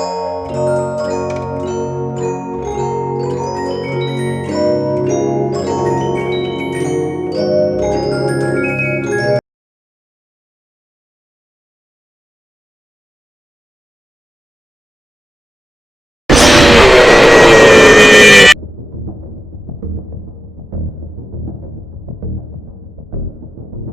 Uh,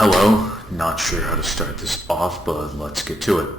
hello. Not sure how to start this off, but let's get to it.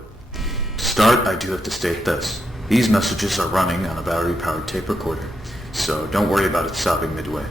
To start, I do have to state this. These messages are running on a battery-powered tape recorder, so don't worry about it stopping midway.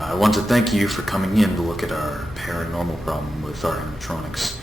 I want to thank you for coming in to look at our paranormal problem with our animatronics.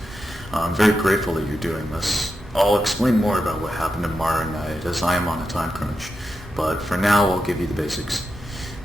I'm very grateful that you're doing this. I'll explain more about what happened tomorrow night as I am on a time crunch, but for now I'll give you the basics.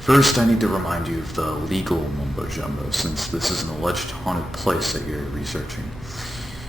First, I need to remind you of the legal mumbo-jumbo, since this is an alleged haunted place that you're researching.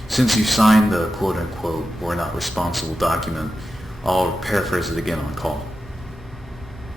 Since you signed the quote-unquote we're not responsible document, I'll paraphrase it again on call.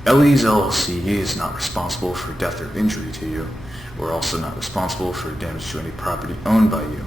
Ellie's LLC is not responsible for death or injury to you. We're also not responsible for damage to any property owned by you.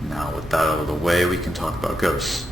Now, with that out of the way, we can talk about ghosts.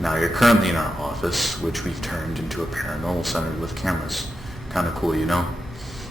Now, you're currently in our office, which we've turned into a paranormal center with cameras. Kind of cool, you know?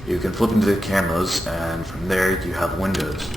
You can flip into the cameras, and from there you have windows.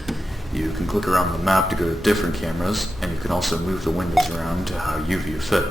You can click around the map to go to different cameras, and you can also move the windows around to how you view fit.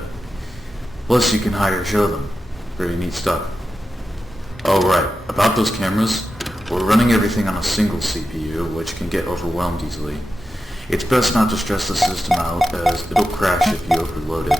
Plus, you can hide or show them. Very neat stuff. Oh right, about those cameras, we're running everything on a single CPU, which can get overwhelmed easily. It's best not to stress the system out, as it'll crash if you overload it.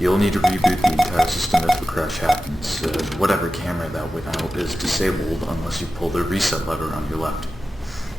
You'll need to reboot the entire system if the crash happens, as whatever camera that went out is disabled unless you pull the reset lever on your left.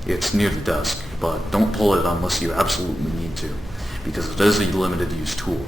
It's near the desk, but don't pull it unless you absolutely need to, because it is a limited use tool,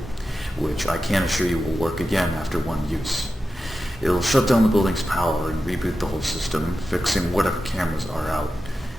which I can assure you will work again after one use. It'll shut down the building's power and reboot the whole system, fixing whatever cameras are out.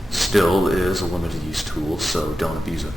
Still, it is a limited use tool, so don't abuse it.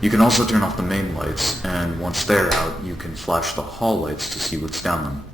You can also turn off the main lights, and once they're out, you can flash the hall lights to see what's down them.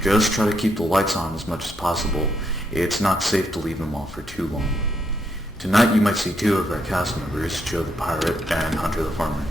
Just try to keep the lights on as much as possible. It's not safe to leave them off for too long. Tonight you might see two of our cast members, Joe the Pirate and Hunter the Farmer.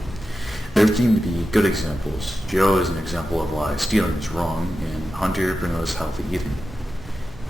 They're deemed to be good examples. Joe is an example of why stealing is wrong, and Hunter promotes healthy eating.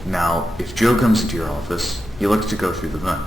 Now, if Joe comes into your office, he likes to go through the vent.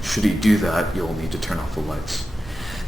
Should he do that, you'll need to turn off the lights.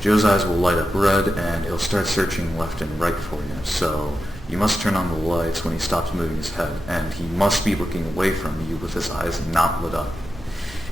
Joe's eyes will light up red, and he'll start searching left and right for you, so you must turn on the lights when he stops moving his head, and he must be looking away from you with his eyes not lit up.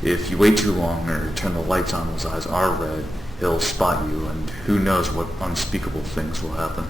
If you wait too long or turn the lights on when his eyes are red, he'll spot you, and who knows what unspeakable things will happen.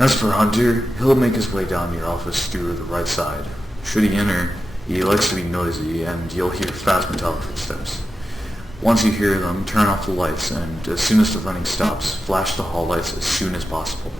As for Hunter, he'll make his way down your office through the right side. Should he enter, he likes to be noisy, and you'll hear fast metallic footsteps. Once you hear them, turn off the lights, and as soon as the running stops, flash the hall lights as soon as possible.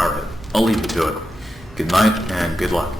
Alright, I'll leave you to it. Good night, and good luck.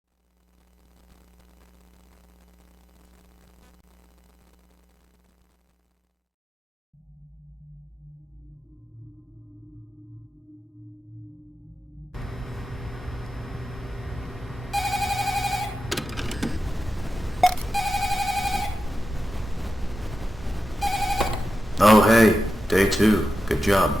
Oh, hey, day two. Good job.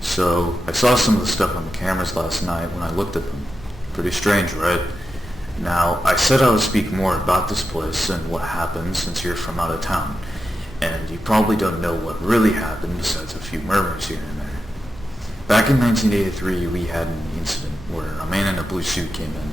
So, I saw some of the stuff on the cameras last night when I looked at them. Pretty strange, right? Now, I said I would speak more about this place and what happened since you're from out of town. And you probably don't know what really happened besides a few murmurs here and there. Back in 1983, we had an incident where a man in a blue suit came in.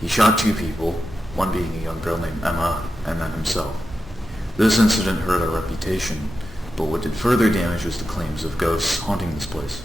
He shot two people, one being a young girl named Emma, and then himself. This incident hurt our reputation, but what did further damage was the claims of ghosts haunting this place.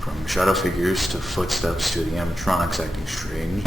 From shadow figures to footsteps to the animatronics acting strange,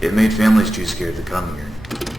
it made families too scared to come here.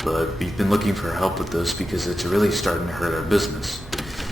But we've been looking for help with this because it's really starting to hurt our business.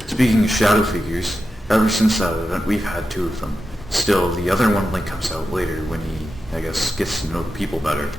Speaking of shadow figures, ever since that event we've had two of them. Still, the other one only comes out later when he, I guess, gets to know the people better.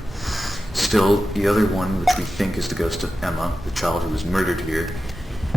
Still, the other one, which we think is the ghost of Emma, the child who was murdered here,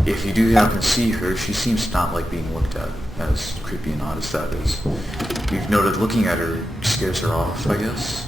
if you do happen to see her, she seems not like being looked at, as creepy and odd as that is. You've noted looking at her scares her off, I guess.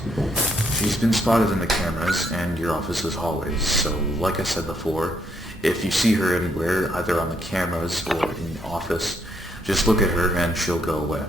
She's been spotted in the cameras and your office's hallways, so like I said before, if you see her anywhere, either on the cameras or in the office, just look at her and she'll go away.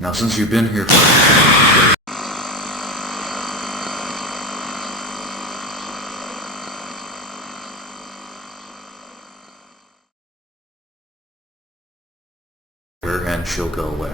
Now since you've been here for... her and she'll go away.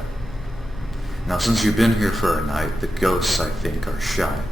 Now since you've been here for a night, the ghosts I think are shy.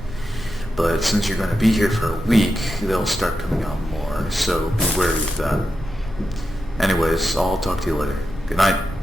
But since you're going to be here for a week, they'll start coming out more, so be wary of that. Anyways, I'll talk to you later. Good night.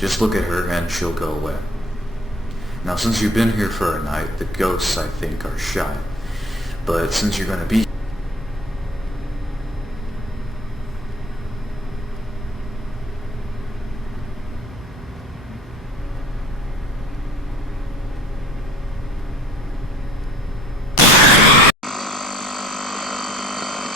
Just look at her and she'll go away. Now since you've been here for a night, the ghosts I think are shy. But since you're going to be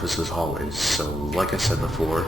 office's hallways. So like I said before,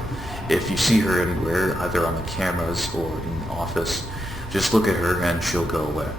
if you see her anywhere, either on the cameras or in the office, just look at her and she'll go away.